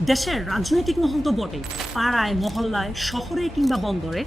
দেশের রাজনৈতিক মহল তো বটে পাড়ায়, মহল্লায়, শহরে কিংবা বন্দরে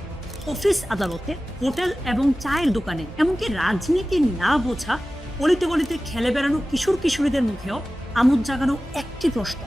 অফিস আদালতে, হোটেল এবং চায়ের দোকানে। এমনকি রাজনীতি না বোঝা, অলিতে গলিতে খেলে বেড়ানো কিশোর কিশোরীদের মুখেও আমোদ জাগানো একটি প্রশ্ন।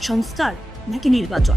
সংস্কার নাকি নির্বাচন?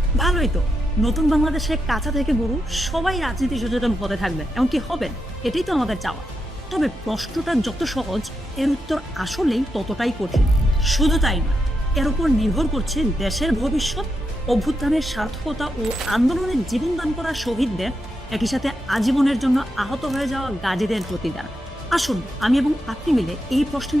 ভালোই তো। নতুন বাংলাদেশে কাঁচা থেকে গরু সবাই রাজনীতি সচেতন হতে থাকবেন এমনকি হবেন। এটাই তো আমাদের চাওয়া। তবে প্রশ্নটা যত সহজ, এর উত্তর আসলেই ততটাই কঠিন। শুধু তাই না এর উপর নির্ভর করছে দেশের ভবিষ্যৎ, অভ্যুত্থানের সার্থকতা ও আন্দোলনের জীবনদান করা শহীদদের একই সাথে আজীবনের জন্য আহত হয়ে যাওয়া গাজীদের প্রতিদান। আসুন, আমি এবং আপনি মিলে এই প্রশ্নের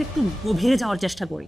একটু গভীরে যাওয়ার চেষ্টা করি।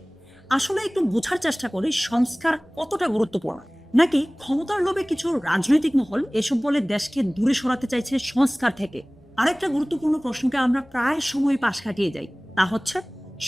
আসলে একটু বোঝার চেষ্টা করি সংস্কার কতটা গুরুত্বপূর্ণ। নাকি ক্ষমতার লোভে কিছু রাজনৈতিক মহল এসব বলে দেশকে দূরে সরাতে চাইছে সংস্কার থেকে? আরেকটা গুরুত্বপূর্ণ প্রশ্নকে আমরা প্রায় সময় পাশ কাটিয়ে যাই। তা হচ্ছে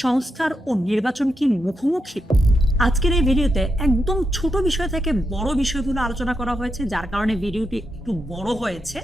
সংস্কার ও নির্বাচন কি মুখোমুখি? আজকের এই ভিডিওতে একদম ছোট বিষয় থেকে বড় বিষয়গুলো আলোচনা করা হয়েছে, যার কারণে ভিডিওটি একটু বড় হয়েছে।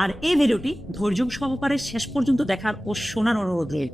আর এই ভিডিওটি ধৈর্য সহকারে শেষ পর্যন্ত দেখার ও শোনার অনুরোধ রইল।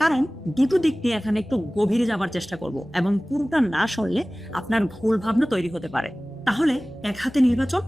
কারণ দুটো দিক নিয়ে এখানে একটু গভীরে যাবার চেষ্টা করব এবং পুরোটা না শুনলে আপনার ভুল ভাবনা তৈরি হতে পারে। তাহলে এক হাতে নির্বাচন,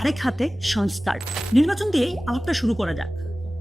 আরেক হাতে সংস্কার। নির্বাচন দিয়েই আলাপটা শুরু করা যাক।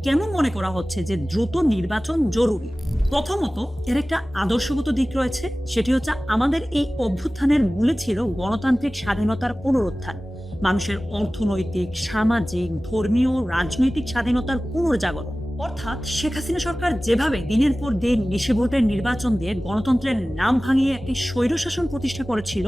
কেন মনে করা হচ্ছে যে দ্রুত নির্বাচন জরুরি? প্রথমত, এর একটা আদর্শগত দিক রয়েছে, সেটি হচ্ছে আমাদের এই অভ্যুত্থানের মূলে ছিল গণতান্ত্রিক স্বাধীনতার পুনরুত্থান। মানুষের অর্থনৈতিক, সামাজিক, ধর্মীয়, রাজনৈতিক স্বাধীনতার পুনর্জাগরণ। অর্থাৎ শেখ হাসিনা সরকার যেভাবে দিনের পর দিন নিশে ভোটের নির্বাচন দিয়ে গণতন্ত্রের নাম ভাঙিয়ে একটি স্বৈরশাসন প্রতিষ্ঠা করেছিল,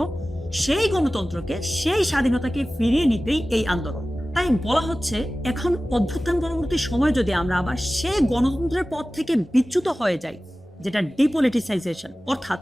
সেই গণতন্ত্রকে সেই স্বাধীনতাকে ফিরিয়ে নিতেই এই আন্দোলন। তাই বলা হচ্ছে, এখন অভ্যুত্থান পরবর্তী সময় যদি আমরা আবার সেই গণতন্ত্রের পথ থেকে বিচ্যুত হয়ে যাই, যেটা ডিপলিটিসাইজেশন অর্থাৎ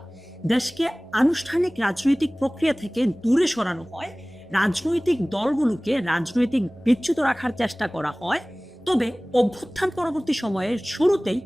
দেশকে আনুষ্ঠানিক রাজনৈতিক প্রক্রিয়া থেকে দূরে সরানো হয়, রাজনৈতিক দলগুলোকে রাজনৈতিক বিচ্যুত রাখার চেষ্টা করা হয়, তবে অভ্যুত্থান পরবর্তী সময়ের শুরুতেই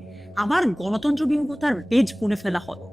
আবার গণতন্ত্র বিমুখতার বীজ বুনে ফেলা হলো।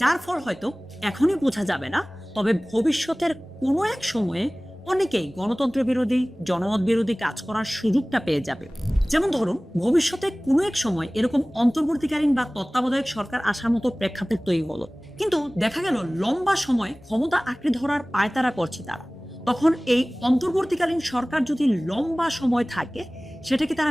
যার ফল হয়তো এখনই বোঝা যাবে না, তবে ভবিষ্যতের কোনো এক সময়ে অনেকেই গণতন্ত্র বিরোধী, জনমত বিরোধী কাজ করার সুযোগটা পেয়ে যাবে। যেমন ধরুন, ভবিষ্যতে কোনো এক সময় এরকম অন্তর্বর্তীকালীন বা তত্ত্বাবধায়ক সরকার আসার মতো প্রেক্ষাপট তৈরি হলো। কিন্তু দেখা গেল, লম্বা সময় ক্ষমতা আঁকড়ে ধরার পায়তারা করছে তারা। তখন এই অন্তর্বর্তীকালীন সরকার যদি লম্বা সময় থাকে, সেটাকে তারা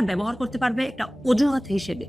ব্যবহার করতে পারবে একটা অজুহাত হিসেবে।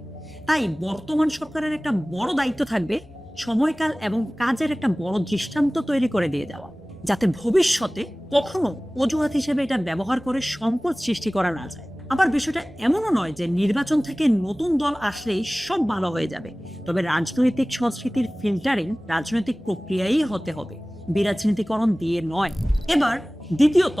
তাই বর্তমান সরকারের একটা বড় দায়িত্ব থাকবে সময়কাল এবং কাজের একটা বড় দৃষ্টান্ত তৈরি করে দিয়ে যাওয়া। যাতে ভবিষ্যতে কখনো অজুহাত হিসেবে এটা ব্যবহার করে সম্পদ সৃষ্টি করা না যায়। আবার বিষয়টা এমনও নয় যে নির্বাচন থেকে নতুন দল আসলেই সব ভালো হয়ে যাবে। তবে রাজনৈতিক সংস্কৃতির ফিল্টারিং রাজনৈতিক প্রক্রিয়াই হতে হবে। বিরাজনীতিকরণ দিয়ে নয়। এবার দ্বিতীয়ত,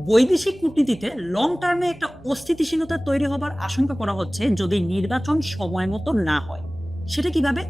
বৈদেশিক কূটনীতিতে লং টার্মে একটা অস্থিতিশীলতা তৈরি হবার আশঙ্কা করা হচ্ছে যদি নির্বাচন সময় মতো না হয়। সেটা কীভাবে?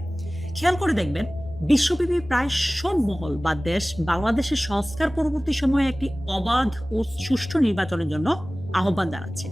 খেয়াল করে দেখবেন বিশ্বব্যাপী প্রায় সব মহল বা দেশ বাংলাদেশের সংস্কার পরবর্তী সময়ে একটি অবাধ ও সুষ্ঠু নির্বাচনের জন্য আহ্বান জানাচ্ছে।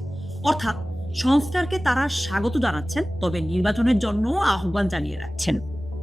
অর্থাৎ সংস্কারকে তারা স্বাগত জানাচ্ছেন, তবে নির্বাচনের জন্য আহ্বান জানিয়ে রাখছেন।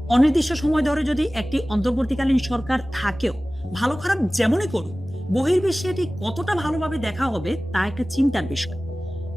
অনির্দিষ্ট সময় ধরে যদি একটি অন্তর্বর্তীকালীন সরকার থাকেও, ভালো খারাপ যেমনই করুক, বহির্বিশ্বে এটি কতটা ভালোভাবে দেখা হবে তা একটা চিন্তার বিষয়।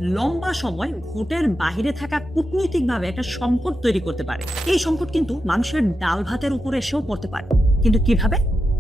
লম্বা সময় ভোটের বাহিরে থাকা কূটনৈতিকভাবে একটা সংকট তৈরি করতে পারে। এই সংকট কিন্তু মানুষের ডাল ভাতের উপরে এসেও পড়তে পারে। কিন্তু কীভাবে?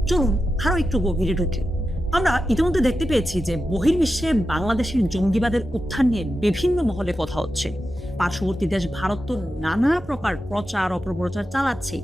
চলুন আরও একটু গভীরে ঢুকে। আমরা ইতিমধ্যে দেখতে পেয়েছি যে বহির্বিশ্বে বাংলাদেশের জঙ্গিবাদের উত্থান নিয়ে বিভিন্ন মহলে কথা হচ্ছে। পার্শ্ববর্তী দেশ ভারত তো নানা প্রকার প্রচার, অপপ্রচার চালাচ্ছে।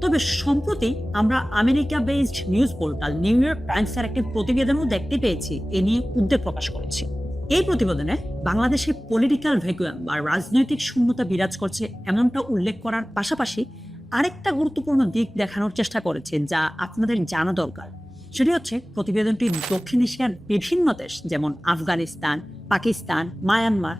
তবে সম্প্রতি আমরা America based news portal New York টাইমসের একটি প্রতিবেদনও দেখতে পেয়েছি। এ নিয়ে উদ্বেগ প্রকাশ করেছে। এই প্রতিবেদনে বাংলাদেশে পলিটিক্যাল ভ্যাকুয়াম বা রাজনৈতিক শূন্যতা বিরাজ করছে এমনটা উল্লেখ করার পাশাপাশি আরেকটা গুরুত্বপূর্ণ দিক দেখানোর চেষ্টা করেছে যা আপনাদের জানা দরকার। সেটি হচ্ছে প্রতিবেদনটি দক্ষিণ এশিয়ার বিভিন্ন দেশ যেমন আফগানিস্তান, পাকিস্তান, মায়ানমার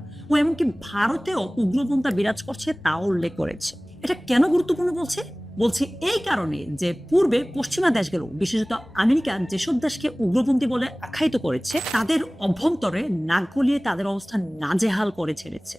ও এমনকি ভারতেও উগ্রপন্থা বিরাজ করছে তাও উল্লেখ করেছে। এটা কেন গুরুত্বপূর্ণ বলছে? বলছে এই কারণে যে পূর্বে পশ্চিমা দেশগুলো, বিশেষত আমেরিকা যেসব দেশকে উগ্রপন্থী বলে আখ্যায়িত করেছে, তাদের অভ্যন্তরে নাক গলিয়ে তাদের অবস্থান নাজেহাল করে ছেড়েছে।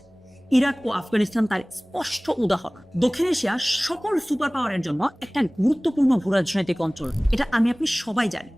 ইরাক ও আফগানিস্তান তার স্পষ্ট উদাহরণ। দক্ষিণ এশিয়া সকল সুপার পাওয়ারের জন্য একটা গুরুত্বপূর্ণ ভূরাজনৈতিক অঞ্চল। এটা আমি, আপনি সবাই জানি।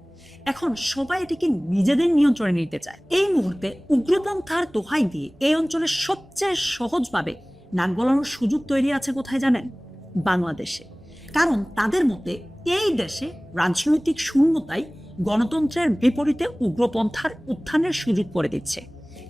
এখন সবাই এটিকে নিজেদের নিয়ন্ত্রণে নিতে চায়। এই মুহূর্তে উগ্রপন্থার দোহাই দিয়ে এই অঞ্চলের সবচেয়ে সহজভাবে নাক গলানোর সুযোগ তৈরি আছে কোথায় জানেন? বাংলাদেশে। কারণ তাদের মতে এই দেশে রাজনৈতিক শূন্যতাই গণতন্ত্রের বিপরীতে উগ্রপন্থার উত্থানের সুযোগ করে দিচ্ছে।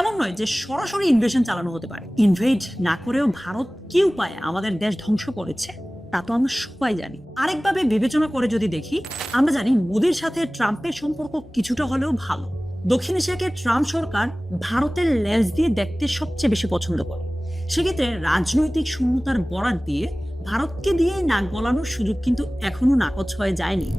এমন নয় যে সরাসরি ইনভেশন চালানো হতে পারে। ইনভেড না করেও ভারত কি উপায়ে আমাদের দেশ ধ্বংস করেছে, তা তো আমরা সবাই জানি। আরেকভাবে বিবেচনা করে যদি দেখি, আমরা জানি মোদির সাথে ট্রাম্পের সম্পর্ক কিছুটা হলেও ভালো। দক্ষিণ এশিয়াকে ট্রাম্প সরকার ভারতের লেজ দিয়ে দেখতে সবচেয়ে বেশি পছন্দ করে। সেক্ষেত্রে রাজনৈতিক শূন্যতার বরাত দিয়ে ভারতকে দিয়ে নাক গলানোর সুযোগ কিন্তু এখনও নাকচ হয়ে যায়নি।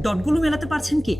ডটগুলো মেলাতে পারছেন কি?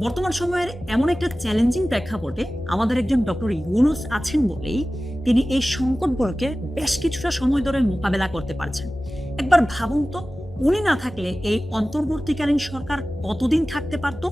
বর্তমান সময়ের এমন একটা চ্যালেঞ্জিং প্রেক্ষাপটে আমাদের একজন ডক্টর ইউনুস আছেন বলেই তিনি এই সংকটগুলোকে বেশ কিছুটা সময় ধরে মোকাবেলা করতে পারছেন। একবার ভাবুন তো, উনি না থাকলে এই অন্তর্বর্তীকালীন সরকার কতদিন থাকতে পারত?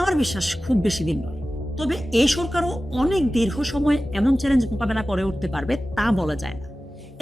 আমার বিশ্বাস খুব বেশি দিন নয়। তবে এই সরকারও অনেক দীর্ঘ সময় এমন চ্যালেঞ্জ মোকাবেলা করে উঠতে পারবে তা বলা যায় না।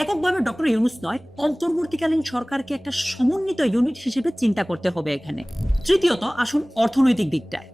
এককভাবে ডক্টর ইউনুস নয়, অন্তর্বর্তীকালীন সরকারকে একটা সমন্বিত ইউনিট হিসেবে চিন্তা করতে হবে এখানে। তৃতীয়ত, আসুন অর্থনৈতিক দিকটায়।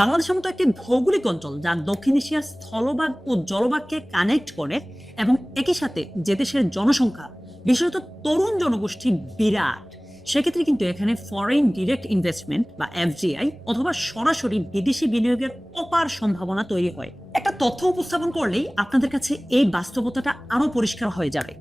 বাংলাদেশের মতো একটি ভৌগোলিক অঞ্চল যা দক্ষিণ এশিয়ার স্থলভাগ ও জলভাগকে কানেক্ট করে এবং একই সাথে যে দেশের জনসংখ্যা, বিশেষত তরুণ জনগোষ্ঠী বিরাট, সেক্ষেত্রে কিন্তু এখানে ফরেন ডিরেক্ট ইনভেস্টমেন্ট বা এফজিআই অথবা সরাসরি বিদেশি বিনিয়োগের অপার সম্ভাবনা তৈরি হয়। একটা তথ্য উপস্থাপন করলেই আপনাদের কাছে এই বাস্তবতাটা আরও পরিষ্কার হয়ে যাবে।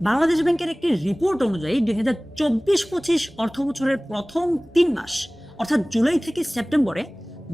বাংলাদেশ ব্যাংকের একটি রিপোর্ট অনুযায়ী দুই হাজার চব্বিশ পঁচিশ অর্থ বছরের প্রথম তিন মাস, অর্থাৎ জুলাই থেকে সেপ্টেম্বরে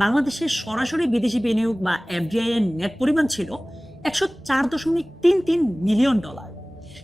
বাংলাদেশের সরাসরি বিদেশি বিনিয়োগ বা এফডিআই এর নেট পরিমাণ ছিল একশো চার দশমিক তিন তিন মিলিয়ন ডলার।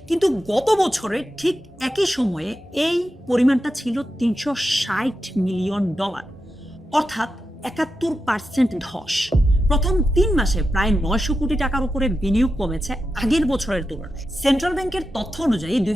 কিন্তু গত বছরে ঠিক একই সময়ে এই পরিমাণটা ছিল তিনশো ষাট মিলিয়ন ডলার, অর্থাৎ একাত্তর পার্সেন্ট ধস। প্রথম তিন মাসে প্রায় নয়শো কোটি টাকার উপরে বিনিয়োগ কমেছে আগের বছরের তুলনায়। সেন্ট্রাল ব্যাংকের তথ্য অনুযায়ী দুই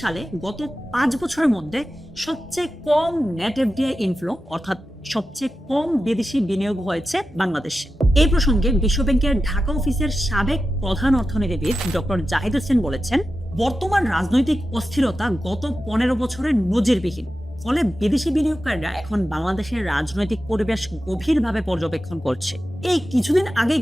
সালে গত পাঁচ বছরের মধ্যে সবচেয়ে কম নেট এফডিআই ইনফ্লো অর্থাৎ সবচেয়ে কম বিদেশি বিনিয়োগ হয়েছে বাংলাদেশে। এই প্রসঙ্গে বিশ্বব্যাংকের ঢাকা অফিসের সাবেক প্রধান অর্থনীতিবিদ ডক্টর জাহিদ হোসেন বলেছেন, বর্তমান রাজনৈতিক অস্থিরতা গত পনেরো বছরের নজিরবিহীন। ফলে বিদেশি বিনিয়োগকারীরা এখন বাংলাদেশের রাজনৈতিক পরিবেশ গভীরভাবে পর্যবেক্ষণ করছে। এই কিছুদিন আগে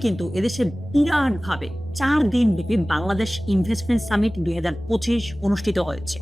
কিন্তু এদেশে বিরাট ভাবে চার দিন ব্যাপী বাংলাদেশ ইনভেস্টমেন্ট সামিট দুই হাজার পঁচিশ অনুষ্ঠিত হয়েছে,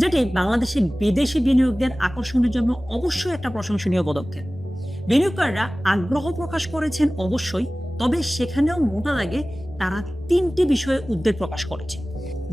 যেটি বাংলাদেশে বিদেশি বিনিয়োগদের আকর্ষণের জন্য অবশ্যই একটা প্রশংসনীয় পদক্ষেপ। বিনিয়োগকারীরা আগ্রহ প্রকাশ করেছেন অবশ্যই, তবে সেখানেও মোটা দাগে তারা তিনটি বিষয়ে উদ্বেগ প্রকাশ করেছে।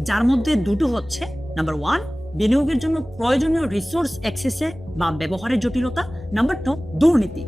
যার মধ্যে দুটো হচ্ছে নাম্বার ওয়ান বিনিয়োগের জন্য প্রয়োজনীয় রিসোর্স অ্যাক্সেসে বা ব্যবহারের জটিলতা নাম্বার টু দুর্নীতি।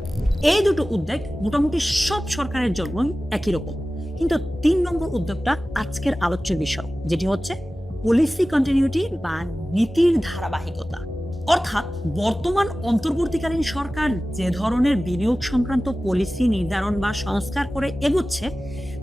এই দুটো উদ্বেগ মোটামুটি সব সরকারের জন্যই একই রকম। কিন্তু তিন নম্বর উদ্যোগটা আজকের আলোচ্য বিষয়, যেটি হচ্ছে পলিসি কন্টিনিউটি বা নীতির ধারাবাহিকতা। অর্থাৎ বর্তমান অন্তর্বর্তীকালীন সরকার যে ধরনের বিনিয়োগ সংক্রান্ত পলিসি নির্ধারণ বা সংস্কার করে এগোচ্ছে,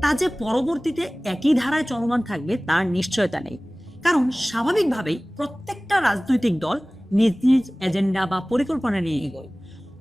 তা যে পরবর্তীতে একই ধারায় চলমান থাকবে তার নিশ্চয়তা নেই। কারণ স্বাভাবিকভাবেই প্রত্যেকটা রাজনৈতিক দল নিজ নিজ এজেন্ডা বা পরিকল্পনা নিয়ে এগোয়।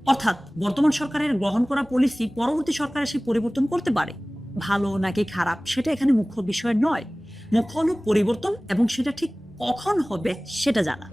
অর্থাৎ বর্তমান সরকারের গ্রহণ করা পলিসি পরবর্তী সরকার এসে পরিবর্তন করতে পারে। ভালো নাকি খারাপ সেটা এখানে মুখ্য বিষয় নয়। মুখ্য হলো পরিবর্তন এবং সেটা ঠিক কখন হবে সেটা জানা।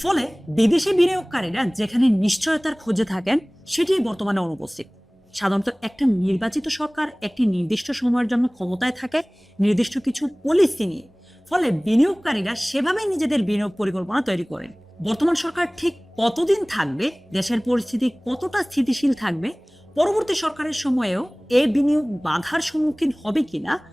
ফলে বিদেশি বিনিয়োগকারীরা যেখানে নিশ্চয়তার খোঁজে থাকেন সেটি বর্তমানে অনুপস্থিত। সাধারণত একটা নির্বাচিত সরকার একটি নির্দিষ্ট সময়ের জন্য ক্ষমতায় থাকে, নির্দিষ্ট কিছু পলিসি নিয়ে। ফলে বিনিয়োগকারীরা সেভাবেই নিজেদের বিনিয়োগ পরিকল্পনা তৈরি করেন। বর্তমান সরকার ঠিক কতদিন থাকবে? দেশের পরিস্থিতি কতটা স্থিতিশীল থাকবে? পরবর্তী সরকারের সময়েও এ বিনিয়োগ বাধার সম্মুখীন হবে কিনা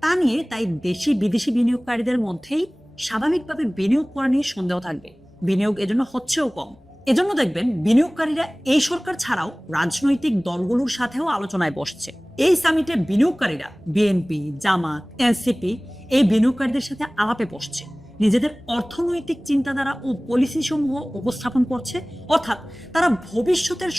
তা নিয়ে তাই দেশি বিদেশি বিনিয়োগকারীদের মধ্যেই স্বাভাবিকভাবে বিনিয়োগ করা নিয়ে সন্দেহ থাকবে। বিনিয়োগ এজন্য হচ্ছেও কম। এজন্য দেখবেন, বিনিয়োগকারীরা এই সরকার ছাড়াও রাজনৈতিক দলগুলোর সাথেও আলোচনায় বসছে। এই সামিটে বিনিয়োগকারীরা বিএনপি জামাত এনসিপি এই বিনিয়োগকারীদের সাথে আলাপে বসছে। নিজেদের অর্থনৈতিক চিন্তাধারা ও পলিসি সমূহ উপস্থাপন করছে। অর্থাৎ তারা ভবিষ্যতের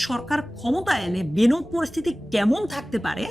সরকার ক্ষমতা এলে বিনিয়োগ পরিস্থিতি কেমন থাকতে পারে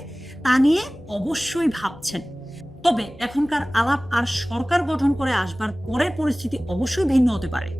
তা নিয়ে অবশ্যই ভাবছেন। তবে এখনকার আলাপ আর সরকার গঠন করে আসবার পরের পরিস্থিতি অবশ্যই ভিন্ন হতে পারে।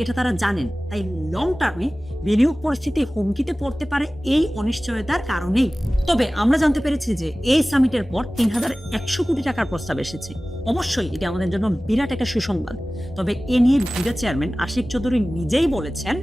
এটা তারা জানেন। তাই লং টার্মে বিনিয়োগ পরিস্থিতি হুমকিতে পড়তে পারে এই অনিশ্চয়তার কারণেই। তবে আমরা জানতে পেরেছি যে এই সামিটের পর তিন হাজার একশো কোটি টাকার প্রস্তাব এসেছে। অবশ্যই এটা আমাদের জন্য বিরাট একটা সুসংবাদ। তবে এ নিয়ে বিরা চেয়ারম্যান আশিক চৌধুরী নিজেই বলেছেন,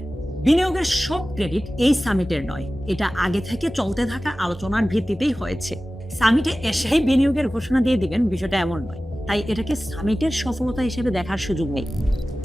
বিনিয়োগের সব ক্রেডিট এই সামিটের নয়, এটা আগে থেকে চলতে থাকা আলোচনার ভিত্তিতেই হয়েছে। সামিটে এসেই বিনিয়োগের ঘোষণা দিয়ে দিবেন, বিষয়টা এমন নয়। তাই এটাকে সামিটের সফলতা হিসেবে দেখার সুযোগ নেই।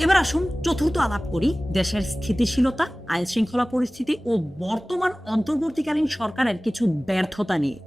এবার আসুন চতুর্থ আলাপ করি, দেশের স্থিতিশীলতা আইন শৃঙ্খলা পরিস্থিতি ও বর্তমান অন্তর্বর্তীকালীন সরকারের কিছু ব্যর্থতা নিয়ে।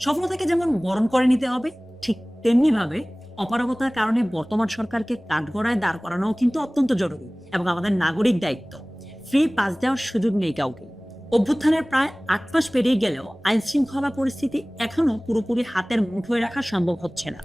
সফলতাকে যেমন বরণ করে নিতে হবে, ঠিক তেমনিভাবে অপারগতার কারণে বর্তমান সরকারকে কাঠগড়ায় দাঁড় করানোও কিন্তু অত্যন্ত জরুরি এবং আমাদের নাগরিক দায়িত্ব। ফ্রি পাস দেওয়ার সুযোগ নেই কাউকে। অভ্যুত্থানের প্রায় আট মাস পেরিয়ে গেলেও আইন শৃঙ্খলা পরিস্থিতি এখনও পুরোপুরি হাতের মুঠোয় রাখা সম্ভব হচ্ছে না।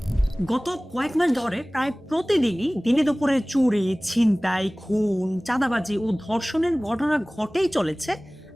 গত কয়েক মাস ধরে প্রায় প্রতিদিনই দিনে দুপুরে চুরি, ছিনতাই, খুন, চাঁদাবাজি ও ধর্ষণের ঘটনা ঘটেই চলেছে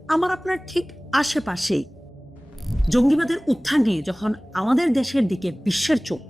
আমার আপনার ঠিক আশেপাশেই। জঙ্গিবাদের উত্থান নিয়ে যখন আমাদের দেশের দিকে বিশ্বের চোখ,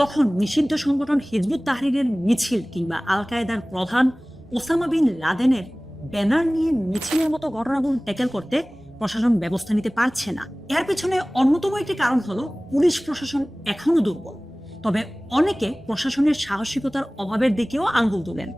তখন নিষিদ্ধ সংগঠন হিজবুত তাহরিরের মিছিল কিংবা আল কায়েদার প্রধান ওসামা বিন লাদেনের ব্যানার নিয়ে মিছিলের মতো ঘটনাগুলো ট্যাকেল করতে প্রশাসন ব্যবস্থা নিতে পারছে না। এর পেছনে অন্যতম একটি কারণ হলো পুলিশ প্রশাসন এখনও দুর্বল। তবে অনেকে প্রশাসনের সাহসিকতার অভাবের দিকেও আঙ্গুল তোলেন।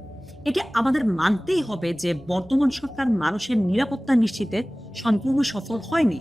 এটি আমাদের মানতেই হবে যে বর্তমান সরকার মানুষের নিরাপত্তা নিশ্চিতে সম্পূর্ণ সফল হয়নি।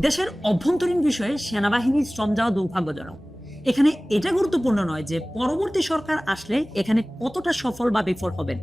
দেশের অভ্যন্তরীণ বিষয়ে সেনাবাহিনীর শ্রম যাওয়া দুর্ভাগ্যজনক। এখানে এটা গুরুত্বপূর্ণ নয় যে পরবর্তী সরকার আসলে এখানে কতটা সফল বা বিফল হবেন।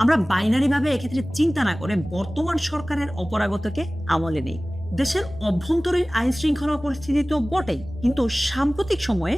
আমরা বাইনারিভাবে এক্ষেত্রে চিন্তা না করে বর্তমান সরকারের অপরাগতকে আমলে নেই। দেশের অভ্যন্তরীণ আইন শৃঙ্খলা পরিস্থিতি তো বটেই, কিন্তু সাম্প্রতিক সময়ে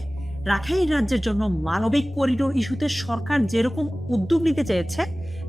রাখাইন রাজ্যের জন্য মানবিক করিডোর ইস্যুতে সরকার যেরকম উদ্যোগ নিতে চেয়েছে,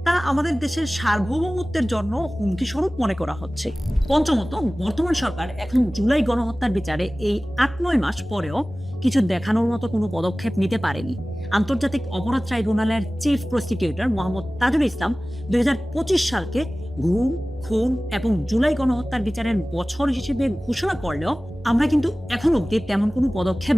তা আমাদের দেশের সার্বভৌমত্বের জন্য হুমকিস্বরূপ মনে করা হচ্ছে। পঞ্চমত, বর্তমান সরকার এখন জুলাই গণহত্যার বিচারে এই আট নয় মাস পরেও কিছু দেখানোর মতো কোনো পদক্ষেপ নিতে পারেনি। আন্তর্জাতিক অপরাধ ট্রাইব্যুনালের চিফ প্রসিকিউটর মোহাম্মদ তাজুল ইসলাম দুই হাজার পঁচিশ সালকে গুম খুন এবং জুলাই গণহত্যার বিচারের বছর হিসেবে ঘোষণা করলেও আমরা কিন্তু এখন অব্দি তেমন কোনো পদক্ষেপ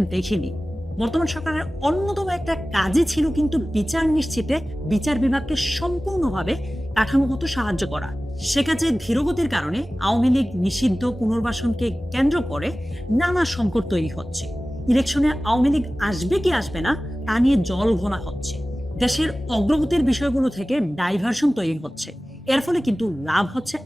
দেখিনি। বর্তমান সরকারের অন্যতম একটা কাজই ছিল কিন্তু বিচার নিশ্চিতে বিচার বিভাগকে সম্পূর্ণভাবে কাঠামোগত সাহায্য করা। সে কাজে ধীরগতির কারণে আওয়ামী লীগ নিষিদ্ধ পুনর্বাসনকে কেন্দ্র করে নানা সংকট তৈরি হচ্ছে। ইলেকশনে আওয়ামী লীগ আসবে কি আসবে না তা নিয়ে জল ঘোলা হচ্ছে। দেশের অগ্রগতির বিষয়গুলো থেকে ডাইভার্সন তৈরি হচ্ছে। এর ফলে কিন্তু লাভ হচ্ছে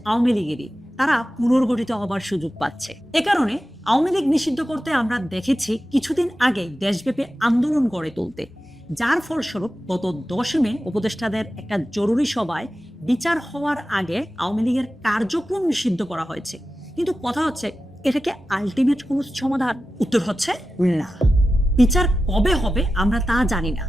আওয়ামী লীগেরই। তারা পুনর্গঠিত হবার সুযোগ পাচ্ছে। এ কারণে আওয়ামী লীগ নিষিদ্ধ করতে আমরা দেখেছি কিছুদিন আগে দেশব্যাপী আন্দোলন গড়ে তুলতে। যার ফলস্বরূপ গত দশ মে উপদেষ্টাদের একটা জরুরি সভায় বিচার হওয়ার আগে আওয়ামী লীগের কার্যক্রম নিষিদ্ধ করা হয়েছে। কিন্তু কথা হচ্ছে, এটাকে আলটিমেট কোনো সমাধান উত্তর হচ্ছে না। বিচার কবে হবে আমরা তা জানি না।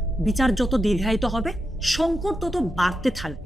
বিচার যত দীর্ঘায়িত হবে, সংকট তত বাড়তে থাকবে।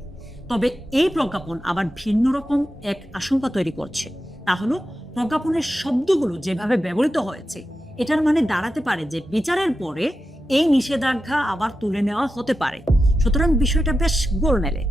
তবে এই প্রজ্ঞাপন আবার ভিন্ন রকম এক আশঙ্কা তৈরি করছে। তা হলো, প্রজ্ঞাপনের শব্দগুলো যেভাবে ব্যবহৃত হয়েছে, এটার মানে দাঁড়াতে পারে যে বিচারের পরে এই নিষেধাজ্ঞা আবার তুলে নেওয়া হতে পারে। সুতরাং বিষয়টা বেশ গোল মেলে।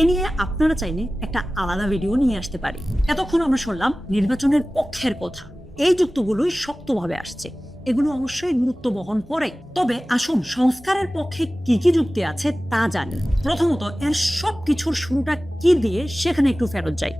এ নিয়ে আপনারা চাইলে একটা আলাদা ভিডিও নিয়ে আসতে পারি। এতক্ষণ আমরা শুনলাম নির্বাচনের পক্ষের কথা। এই যুক্তগুলোই শক্তভাবে আসছে। এগুলো অবশ্যই গুরুত্ব বহন করে। তবে আসুন, সংস্কারের পক্ষে কি কি যুক্তি আছে তা জানি। প্রথমত, এর সব কিছুর শুরুটা কি দিয়ে সেখানে একটু ফেরত যাই।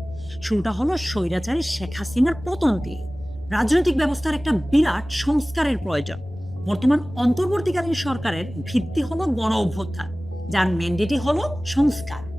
শুরুটা হলো স্বৈরাচারী শেখ হাসিনার পতন দিয়ে রাজনৈতিক ব্যবস্থার একটা বিরাট সংস্কারের প্রয়োজন। বর্তমান অন্তর্বর্তীকালীন সরকারের ভিত্তি হলো গণ অভ্যুত্থান। যার ম্যান্ডেটই হলো সংস্কার।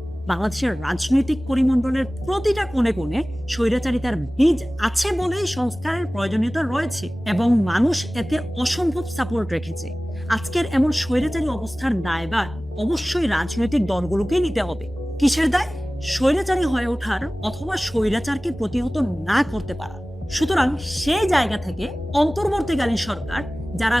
বাংলাদেশের রাজনৈতিক পরিমণ্ডলের প্রতিটা কোণে কোণে স্বৈরাচারিতার বীজ আছে বলেই সংস্কারের প্রয়োজনীয়তা রয়েছে এবং মানুষ এতে অসম্ভব সাপোর্ট রেখেছে। আজকের এমন স্বৈরাচারী অবস্থার দায়ভার অবশ্যই রাজনৈতিক দলগুলোকেই নিতে হবে। কিসের দায়? স্বৈরাচারী হয়ে ওঠার অথবা স্বৈরাচারকে প্রতিহত না করতে পারা। সুতরাং সেই জায়গা থেকে অন্তর্বর্তীকালীন সরকার যারা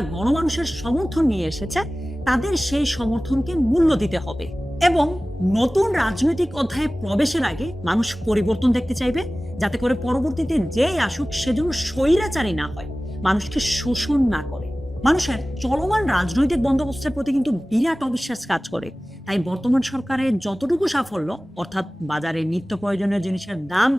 গণমানুষের সমর্থন নিয়ে এসেছে, তাদের সেই সমর্থনকে মূল্য দিতে হবে। এবং নতুন রাজনৈতিক অধ্যায়ে প্রবেশের আগে মানুষ পরিবর্তন দেখতে চাইবে, যাতে করে পরবর্তীতে যে আসুক সেজন্য স্বৈরাচারী না হয়, মানুষকে শোষণ না করে। মানুষের চলমান রাজনৈতিক বন্দোবস্তের প্রতি কিন্তু বিরাট অবিশ্বাস কাজ করে। তাই বর্তমান সরকারের যতটুকু সাফল্য, অর্থাৎ বাজারে নিত্য প্রয়োজনীয় জিনিসের দাম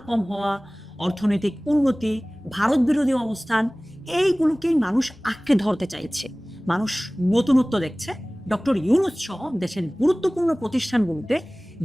কম হওয়া, অর্থনৈতিক উন্নতি, ভারত বিরোধী অবস্থান, এইগুলোকেই মানুষ আঁকড়ে ধরতে চাইছে। মানুষ নতুনত্ব দেখছে ডক্টর ইউনুস সহ দেশের গুরুত্বপূর্ণ প্রতিষ্ঠানগুলোতে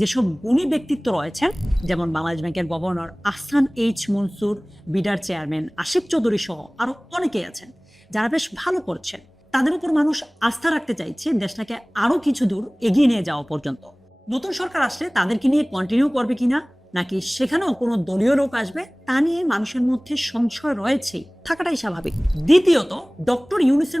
যেসব গুণী ব্যক্তিত্ব রয়েছেন, যেমন বাংলাদেশ ব্যাংকের গভর্নর আহসান এইচ মনসুর, বিডার চেয়ারম্যান আশিক চৌধুরী সহ আরও অনেকেই আছেন, যারা বেশ ভালো করছেন। তাদের উপর মানুষ আস্থা রাখতে চাইছে দেশটাকে আরও কিছু দূর এগিয়ে নিয়ে যাওয়া পর্যন্ত। নতুন সরকার আসলে তাদেরকে নিয়ে কন্টিনিউ করবে কিনা নাকি সেখানেও কোনো দলীয় লোক আসবে? তা নিয়ে মানুষের মধ্যে সংশয় রয়েছেই থাকাটাই স্বাভাবিক। দ্বিতীয়ত, ডক্টর ইউনিসের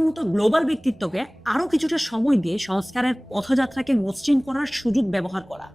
মতো গ্লোবাল ব্যক্তিত্বকে আরও কিছুটা সময় দিয়ে সংস্কারের পথযাত্রাকে মসৃণ করার সুযোগ ব্যবহার করা।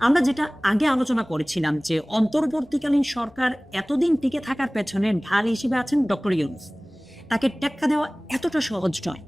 আমরা যেটা আগে আলোচনা করেছিলাম যে, অন্তর্বর্তীকালীন সরকার এতদিন টিকে থাকার পেছনে ঢাল হিসেবে আছেন ডক্টর ইউনুস। তাকে টেক্কা দেওয়া এতটা সহজ নয়।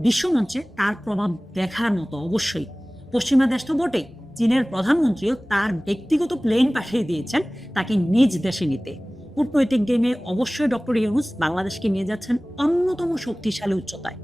বিশ্বমঞ্চে তার প্রভাব দেখার মতো অবশ্যই। পশ্চিমা দেশ তো বটেই। চীনের প্রধানমন্ত্রীও তার ব্যক্তিগত প্লেন পাঠিয়ে দিয়েছেন তাকে নিজ দেশে নিতে। কূটনৈতিক গেমে অবশ্যই ডক্টর ইউনুস বাংলাদেশকে নিয়ে যাচ্ছেন অন্যতম শক্তিশালী উচ্চতায়।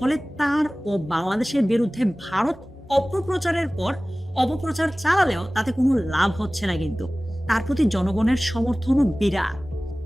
ফলে তার ও বাংলাদেশের বিরুদ্ধে ভারত অপপ্রচারের পর অপপ্রচার চালালেও তাতে কোনো লাভ হচ্ছে না কিন্তু। তার প্রতি জনগণের সমর্থনও বিরাট।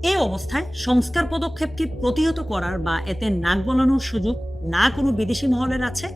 এই অবস্থায় সংস্কার পদক্ষেপকে প্রতিহত করার বা এতে নাক গলানোর সুযোগ না কোনো বিদেশি মহলের আছে,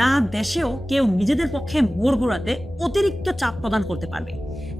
না দেশেও কেউ নিজেদের পক্ষে মোড় ঘোরাতে অতিরিক্ত চাপ প্রদান করতে পারবে।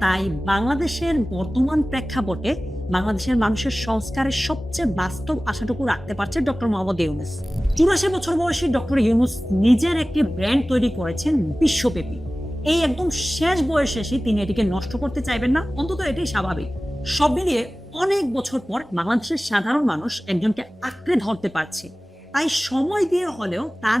তাই বাংলাদেশের বর্তমান প্রেক্ষাপটে বাংলাদেশের মানুষের সংস্কারের সবচেয়ে বাস্তব আশাটুকু রাখতে পারছে ডক্টর মোহাম্মদ ইউনুস। চুরাশি বছর বয়সী ডক্টর ইউনুস নিজের একটি ব্র্যান্ড তৈরি করেছেন বিশ্বব্যাপী। এই একদম শেষ বয়সে এসে তিনি এটিকে নষ্ট করতে চাইবেন না, অন্তত এটাই স্বাভাবিক। সব মিলিয়ে অনেক বছর পর বাংলাদেশের সাধারণ মানুষ একজনকে আঁকড়ে ধরতে পারছে। তাই সময় দিয়ে হলেও তার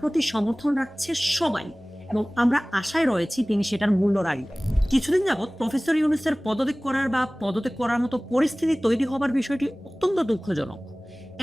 প্রতি সমর্থন রাখছে সবাই এবং আমরা আশায় রয়েছি তিনি সেটার মূল্য রাখবেন কিছুদিন যাবৎ প্রফেসর ইউনুসের পদত্যাগ করার বা পদত্যাগ করার মতো পরিস্থিতি তৈরি হবার বিষয়টি অত্যন্ত দুঃখজনক।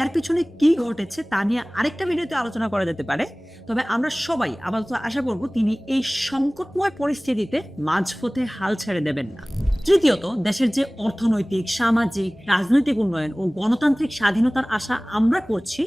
এর পিছনে কি ঘটেছে তা নিয়ে আরেকটা ভিডিওতে আলোচনা করা যেতে পারে, তবে আমরা সবাই আপাতত আশা করব তিনি এই সংকটময় পরিস্থিতিতে মাঝপথে হাল ছেড়ে দেবেন না। তৃতীয়ত, দেশের যে অর্থনৈতিক, সামাজিক, রাজনৈতিক উন্নয়ন ও গণতান্ত্রিক স্বাধীনতার আশা আমরা করছি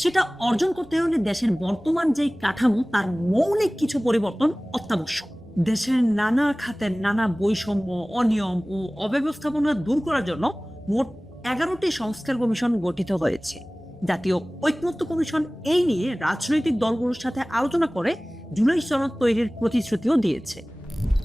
সেটা অর্জন করতে হলে দেশের বর্তমান যেই কাঠামো, তার মৌলিক কিছু পরিবর্তন অত্যাবশ্যক। দেশের নানা খাতের নানা বৈষম্য, অনিয়ম ও অব্যবস্থাপনা দূর করার জন্য মোট এগারোটি সংস্কার কমিশন গঠিত হয়েছে। জাতীয় ঐকমত্য কমিশন এই নিয়ে রাজনৈতিক দলগুলোর সাথে আলোচনা করে জুলাই সনদ তৈরির প্রতিশ্রুতিও দিয়েছে।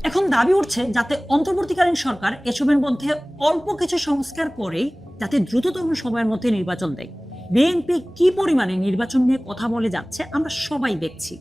এখন দাবি উঠছে যাতে অন্তর্বর্তীকালীন সরকার এসবের মধ্যে অল্প কিছু সংস্কার করেই যাতে দ্রুততম সময়ের মধ্যে নির্বাচন দেয়। বিএনপি কি পরিমাণে নির্বাচন নিয়ে কথা বলে যাচ্ছে আমরা সবাই দেখছি।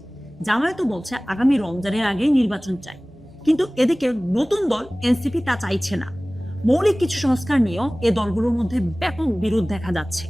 জামায়াতও বলছে আগামী রমজানের আগেই নির্বাচন চাই। কিন্তু এদিকে নতুন দল এনসিপি তা চাইছে না। মৌলিক কিছু সংস্কার নিয়েও এ দলগুলোর মধ্যে ব্যাপক বিরোধ দেখা যাচ্ছে।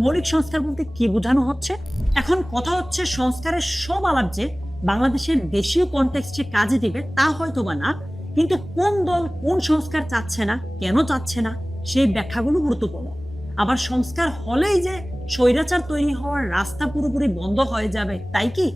মৌলিক সংস্কার বলতে কি বোঝানো হচ্ছে? এখন কথা হচ্ছে সংস্কারের সব আলাপ যে বাংলাদেশের দেশীয় কনটেক্সটে কাজে দিবে তা হয়তো বা না, কিন্তু কোন দল কোন সংস্কার চাচ্ছে না, কেন চাচ্ছে না, সেই ব্যাখ্যাগুলো গুরুত্বপূর্ণ। আবার সংস্কার হলেই যে স্বৈরাচার তৈরি হওয়ার রাস্তা পুরোপুরি বন্ধ হয়ে যাবে, তাই কি?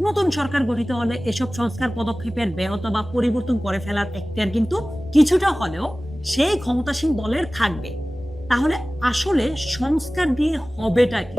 নতুন সরকার গঠিত হলে এসব সংস্কার পদক্ষেপের ব্যাহত বা পরিবর্তন করে ফেলার এখতিয়ার কিন্তু কিছুটা হলেও সেই ক্ষমতাসীন দলের থাকবে। তাহলে আসলে সংস্কার দিয়ে হবেটা কি?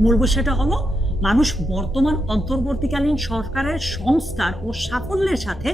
মূল বিষয়টা হলো মানুষ বর্তমান অন্তর্বর্তীকালীন সরকারের সংস্কার ও সাফল্যের সাথে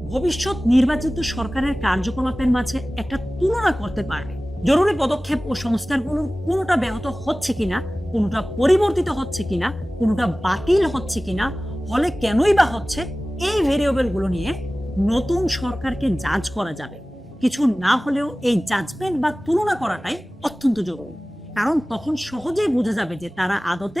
ভবিষ্যৎ নির্বাচিত সরকারের কার্যকলাপের মাঝে একটা তুলনা করতে পারবে। জরুরি পদক্ষেপ ও সংস্কারগুলোর কোনোটা ব্যাহত হচ্ছে কিনা, কোনোটা পরিবর্তিত হচ্ছে কিনা, কোনোটা বাতিল হচ্ছে কিনা ফলে কেনই বা হচ্ছে, এই ভেরিয়েবলগুলো নিয়ে নতুন সরকারকে জাজ করা যাবে। কিছু না হলেও এই জাজমেন্ট বা তুলনা করাটাই অত্যন্ত জরুরি। কারণ তখন সহজেই বোঝা যাবে যে তারা আদতে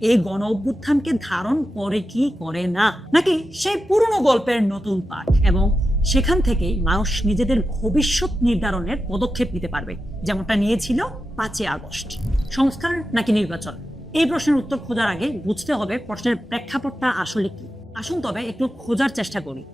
এই গণ অভ্যুত্থানকে ধারণ করে কি করে না। নাকি সেই পুরনো গল্পের নতুন পাঠ এবং সেখান থেকেই মানুষ নিজেদের ভবিষ্যৎ নির্ধারণের পদক্ষেপ নিতে পারবে, যেমনটা নিয়েছিল পাঁচই আগস্ট। সংস্কার নাকি নির্বাচন? এই প্রশ্নের উত্তর খোঁজার আগে বুঝতে হবে প্রশ্নের প্রেক্ষাপটটা আসলে কি। আসুন তবে একটু খোঁজার চেষ্টা করি।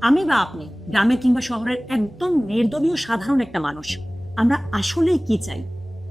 আমি বা আপনি গ্রামে কিংবা শহরের একদম নির্দলীয় সাধারণ একটা মানুষ, আমরা আসলেই কি চাই?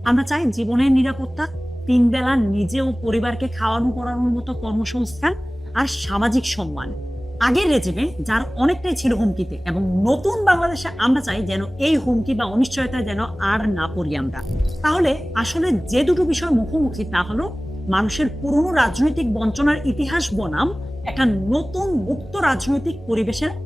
আমরা চাই জীবনের নিরাপত্তা তিন বেলা নিজে ও পরিবারকে খাওয়ানো পড়ানোর মতো কর্মসংস্থান আর সামাজিক সম্মান। আগের রেজিমে যার অনেকটাই ছিল হুমকিতে এবং নতুন বাংলাদেশে আমরা চাই যেন এই হুমকি বা অনিশ্চয়তা যেন আর না পড়ি আমরা। তাহলে আসলে যে দুটো বিষয় মুখোমুখি, তা হলো মানুষের পুরনো রাজনৈতিক বঞ্চনার ইতিহাস বনাম, একটা নতুন মুক্ত রাজনৈতিক পরিবেশের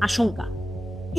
আশঙ্কা।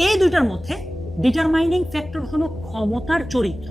এই দুইটার মধ্যে ডিটারমাইনিং ফ্যাক্টর হলো ক্ষমতার চরিত্র।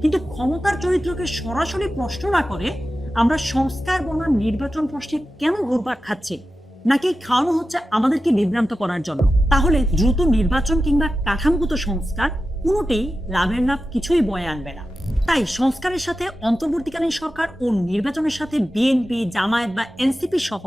কিন্তু ক্ষমতার চরিত্রকে সরাসরি প্রশ্ন না করে আমরা সংস্কার বনাম নির্বাচন প্রশ্নে কেন ঘুরপাক খাচ্ছি? নাকি খাওয়ানো হচ্ছে আমাদেরকে বিভ্রান্ত করার জন্য? তাহলে দ্রুত নির্বাচন কিংবা কাঠামোগত সংস্কার কোনোটি লাভের লাভ কিছুই বয়ে আনবে না। তাই সংস্কারের সাথে অন্তর্বর্তীকালীন সরকার ও নির্বাচনের সাথে বিএনপি জামায়াত বা এনসিপি সহ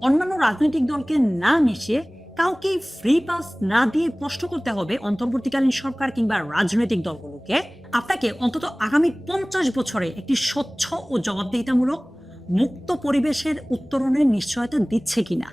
অন্যান্য রাজনৈতিক দলকে না মিশিয়ে কাউকে ফ্রি পাস না দিয়ে প্রশ্ন করতে হবে অন্তর্বর্তীকালীন সরকার কিংবা রাজনৈতিক দলগুলোকে। আপনাকে অন্তত আগামী পঞ্চাশ বছরে একটি স্বচ্ছ ও জবাবদিহিতামূলক মুক্ত পরিবেশের উত্তরণের নিশ্চয়তা দিচ্ছে কিনা?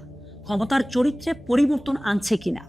ক্ষমতার চরিত্রে পরিবর্তন আনছে কিনা?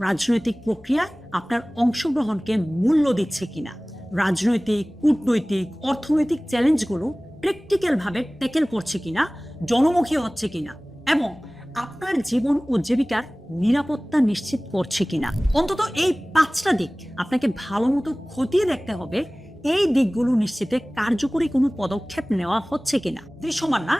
রাজনৈতিক প্রক্রিয়ায় আপনার অংশগ্রহণকে মূল্য দিচ্ছে কিনা? রাজনৈতিক, কূটনৈতিক, অর্থনৈতিক চ্যালেঞ্জগুলো প্র্যাকটিক্যালভাবে ট্যাকেল করছে কিনা? জনমুখী হচ্ছে কিনা? এবং আপনার জীবন ও জীবিকার নিরাপত্তা নিশ্চিত করছে কিনা? অন্তত এই পাঁচটা দিক আপনাকে ভালো মতো খতিয়ে দেখতে হবে এই দিকগুলো নিশ্চিতে কার্যকরী কোনো পদক্ষেপ নেওয়া হচ্ছে কিনা? দৃশ্যমান না,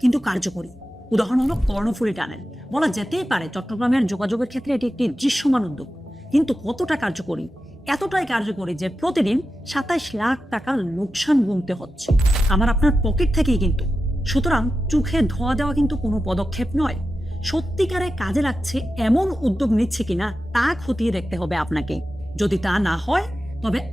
কিন্তু কার্যকরী। উদাহরণ হলো কর্ণফুলী টানেল। বলা যেতেই পারে চট্টগ্রামের যোগাযোগের ক্ষেত্রে এটি একটি দৃশ্যমান উদ্যোগ। কিন্তু কতটা কার্যকরী? এতটাই কার্যকরী যে প্রতিদিন সাতাইশ লাখ টাকা লোকসান গুনতে হচ্ছে। আমার আপনার পকেট থেকেই কিন্তু। সুতরাং চোখে ধোয়া দেওয়া কিন্তু কোনো পদক্ষেপ নয়। সত্যিকারে কাজে লাগছে এমন উদ্যোগ নিচ্ছে কিনা তা খতিয়ে দেখতে হবে আপনাকে। যদি তা না হয় তবে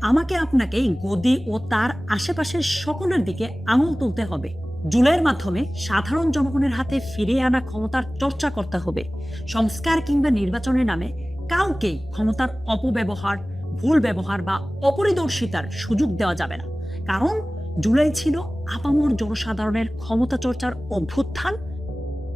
আমাকে আপনাকে গদি ও তার আশেপাশের সকলের দিকে আঙুল তুলতে হবে। জুলাইয়ের মাধ্যমে সাধারণ জনগণের হাতে ফিরিয়ে আনা ক্ষমতার চর্চা করতে হবে। সংস্কার কিংবা নির্বাচনের নামে কাউকেই ক্ষমতার অপব্যবহার, ভুল ব্যবহার বা অপরিদর্শিতার সুযোগ দেওয়া যাবে না। কারণ জুলাই ছিল আপামর জনসাধারণের ক্ষমতা চর্চার অভ্যুত্থান।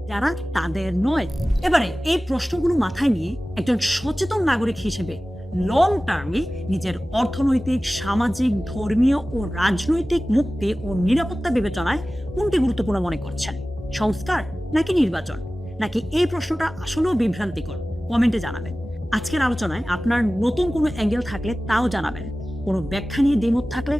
যারা তাদের নয়। এবারে এই প্রশ্নগুলো মাথায় নিয়ে একজন সচেতন নাগরিক হিসেবে লং টার্মে নিজের অর্থনৈতিক, সামাজিক, ধর্মীয় ও রাজনৈতিক মুক্তি ও নিরাপত্তা বিবেচনায় কোনটি গুরুত্বপূর্ণ মনে করছেন? সংস্কার নাকি নির্বাচন? নাকি এই প্রশ্নটা আসলেও বিভ্রান্তিকর? কমেন্টে জানাবেন। আজকের আলোচনায় আপনার নতুন কোনো অ্যাঙ্গেল থাকলে তাও জানাবেন। কোনো ব্যাখ্যা নিয়ে দ্বিমত থাকলে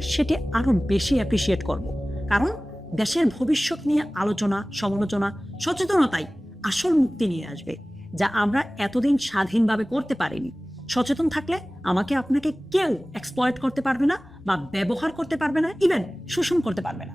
সেটি আরও বেশি অ্যাপ্রিসিয়েট করব। কারণ দেশের ভবিষ্যৎ নিয়ে আলোচনা, সমালোচনা, সচেতনতাই আসল মুক্তি নিয়ে আসবে, যা আমরা এতদিন স্বাধীনভাবে করতে পারিনি। সচেতন থাকলে আমাকে আপনাকে কেউ এক্সপ্লয়েট করতে পারবে না বা ব্যবহার করতে পারবে না ইভেন শোষণ করতে পারবে না।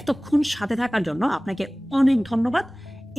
এতক্ষণ সাথে থাকার জন্য আপনাকে অনেক ধন্যবাদ।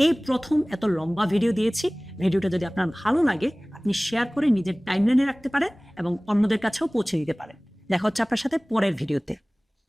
এই প্রথম এত লম্বা ভিডিও দিয়েছি। ভিডিওটা যদি আপনার ভালো লাগে, আপনি শেয়ার করে নিজের টাইমলাইনে রাখতে পারেন এবং অন্যদের কাছেও পৌঁছে দিতে পারেন। দেখা হচ্ছে আপনার সাথে পরের ভিডিওতে